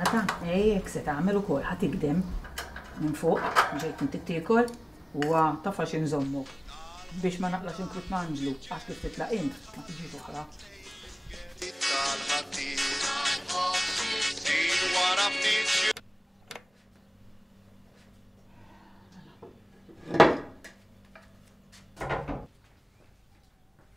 Għada, ej, hekk se tagħmel ukoll ħa tigdem minn fuq, ġejt inti tiekol, huwa taf għax inżommok, biex ma naqlax inkwiet ma' anġlu, għax kif titlaq int, ma tiġix oħra.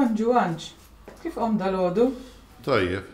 Anġu, Anġ, kif qom dalgħodu? Tajjeb,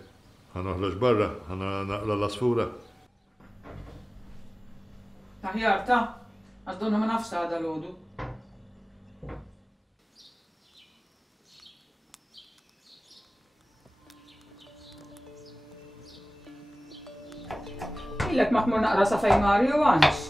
ħa noħroġ barra, ħa naqra l-għasfura. Aħjar ta, għax donna ma nafx ta dalgħodu. Ilek ma tmur naqra sa fejn Mario għanx.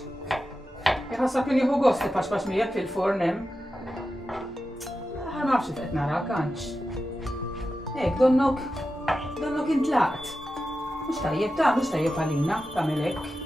Iħassa kien jieħu gost li paċpaċ miegħek fil-forn hemm. Aħar ma nafx qed nara kanx. Ek, donnok, donnok intlaqt. Mhux tajjeb ta' mhux tajjeb għalina tagħmel hekk.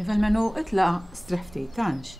Iva l-menu itla strih ftit tantx.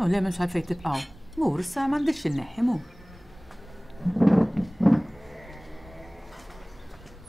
U le minn xalfej tibqaw. Mur, sa m'għandix inneħħi mur.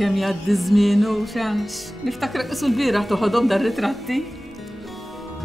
Kemm jgħaddi ż-żmien u x'hemmx. Niftakrek isu l-bieraħ toħodhom dar-ritratti.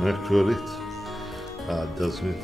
Hekk urid. Għadda żmien.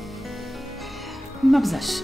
Ma bżax,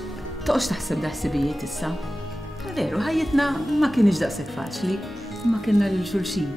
toqgħodx taħseb daħsibijiet issa. Veru, ħajjitna ma kienx daqshekk faċli, ma kienna lil xulxin.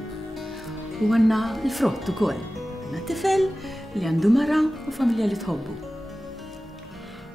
U għandna l-frott ukoll. Għandna tifel li għandu mara u familja li tħobbu.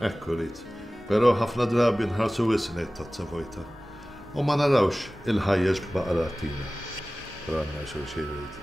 Hekk urid. Però ħafna drabi nħarsu wisq lejn tazza vojta u ma narawx il-ħajja x'baqra ttina. Però għandna xulxin Reid.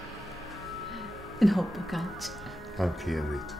Inħobbok Anġ. Anki jien Reid.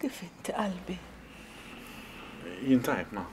Kif inti qalbi? Jien tajb ma.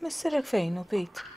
Missierek fejn hu, Pete?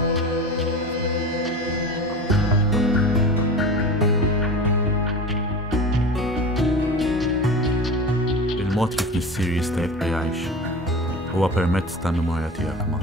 Il-mod kif missier jista' jibqa' jgħix huwa permezz tal-memorja tiegħek ma'.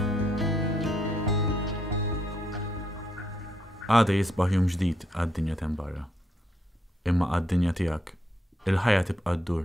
Għada jisbaħ jum ġdid għad-dinja t'hemm barra. Imma għad-dinja tiegħek, il-ħajja tibqa' ddur